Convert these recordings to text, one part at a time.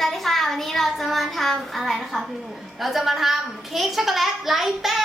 สวัสดีค่ะ วันนี้เราจะมาทำอะไรนะคะพี่หมูเราจะมาทำเค้กช็อกโกแลตไร้แป้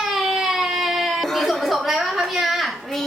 งมีส่วนผสมอะไรบ้างคะพี่ยามี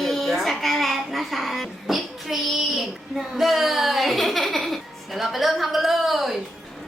ช็อกโกแลตนะคะวิปครีมเนเนยยเดี๋ยวเราไปเริ่มทำกันเลย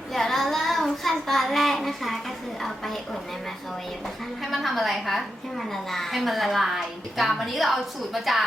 เดี๋ยวเราเริ่มขั้นตอนแรกนะคะ ก็คือเอาไปอุ่นในไมโครเวฟนะคะให้มันทำอะไรคะ ให้มันละลาย ให้มันละลายกามวันนี้เราเอาสูตรมาจาก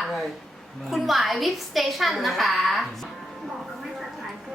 คุณหวายวิปสเตชันนะคะ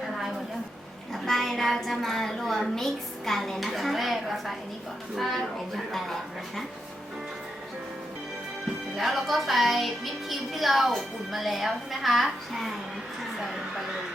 ละลายหมดยัง ต่อไป เราจะมารวมมิกซ์กันเลยนะอย่างคะแรกเราใส่อันนี้ก่อนนะคะเป็นช็อกโกแลตนะคะเสร็จแล้วเราก็ใส่วิปครีมที่เราอุ่นมาแล้วใช่ไหมคะ ใช่ค่ะใส่ลงไปเลย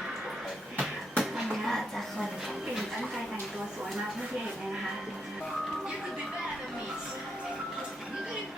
อันนี้เราจะคนกันปิ่นตั้งใจแต่งตัวสวยมาเพื่อพี่เอกเลยนะคะ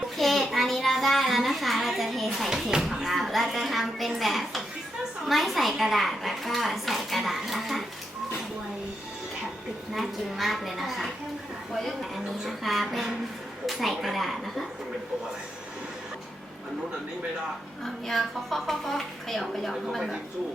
โอเค ตอนนี้เราได้แล้วนะคะ เราจะเทใส่เค้กของเรา เราจะทำเป็นแบบไม่ใส่กระดาษแล้วก็ใส่กระดาษนะคะด้วยแคปปิด น่ากินมากเลยนะคะเข้มขนาดไว้ด้วยอันนี้นะคะเป็นใส่กระดาษนะคะเป็นตัวอะไรอันนู้นอันนี้ไม่ได้อะยาเขาเขาเขาเขาเขย่าเขย่าให้มันแบบสู้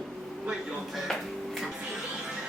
ไม่ยอมแพ้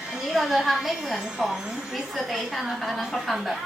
อันนี้เราจะทำไม่เหมือนของวิสเตชันนะคะนั้นเขาทำแบบ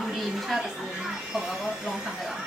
ดูดีมีชาติตระกูลของเราก็ลองทำไปก่อน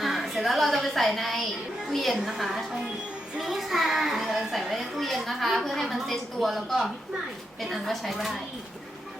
อ่าเสร็จแล้วเราจะไปใส่ในตู้เย็นนะคะช่องนี่ค่ะเราจะใส่ไว้ในตู้เย็นนะคะ เพื่อให้มันเซ็ตตัวแล้วก็เป็นอันว่าใช้ได้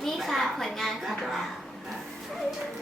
นี่ค่ะผลงานของเรา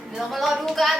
เดี๋ยวเรามารอดูกัน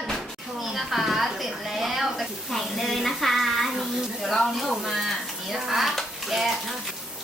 นี่นะคะ เสร็จแล้วแต่ใส่เลยนะคะนี่เดี๋ยวเราเอานี้ออกมาอย่างนี้นะคะแกะ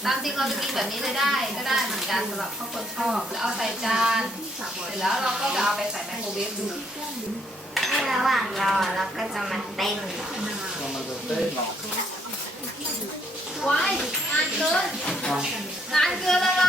ตามจริงเราจะกินแบบนี้เลยได้ก็ได้เหมือนกันสำหรับครอบครัวชอบแล้วเอาใส่จานเสร็จแล้วเราก็จะเอาไปใส่ไมโครเวฟดูในระหว่างรอเราก็จะมาเต้นว้าย งานเกินงานเกินอะไร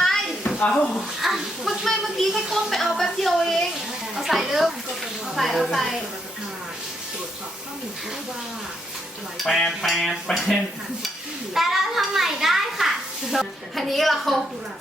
เมื่อไม่เมื่อกี้แค่ก้มไปเอาแป๊บเดียวเอง เอาใส่เริ่มเอาใส่เอาใส่ตรวจสอบข้อมูลพบว่าหลายแปนแปนแปนแต่เราทำใหม่ได้ค่ะ อันนี้เรา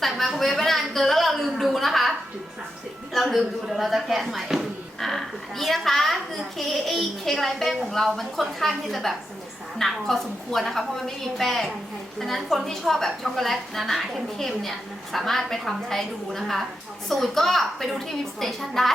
ใส่ไมโครเวฟไปนานเกินแล้วเราลืมดูนะคะถึงสามสิบเราลืมดูเดี๋ยวเราจะแคะใหม่ อ่านี่นะคะคือเค้กไอ้เค้กไร้แป้งของเรามันค่อนข้างที่จะแบบหนักพอสมควรนะคะ เพราะมันไม่มีแป้งดังนั้นคนที่ชอบแบบช็อกโกแลตหนาๆเข้มๆเนี่ยสามารถไปทำใช้ดูนะคะ สูตรก็ไปดูที่วิปสเตชันได้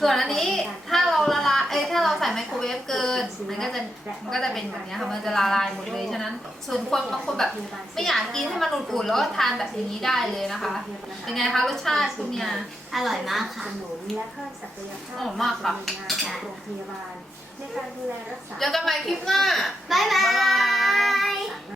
ส่วนอันนี้ถ้าเราละลายเอ้ยถ้าเราใส่ไมโครเวฟเกิน มันก็จะมันก็จะเป็นแบบนี้ค่ะมันจะละลายหมดเลย นั้น ส่วนคนบางคนแบบไม่อยากกินให้มันอุ่นๆแล้วก็ทานแบบอย่างนี้ได้เลยนะคะ เป็นไงคะรสชาติคุณเนี่ยอร่อยมากค่ะสนุนและเพิ่มศักยภาพอร่อยมากค่ะงานของโรงพยาบาลในการดูแลรักษาเจอกันใหม่คลิปหน้าบ๊ายบาย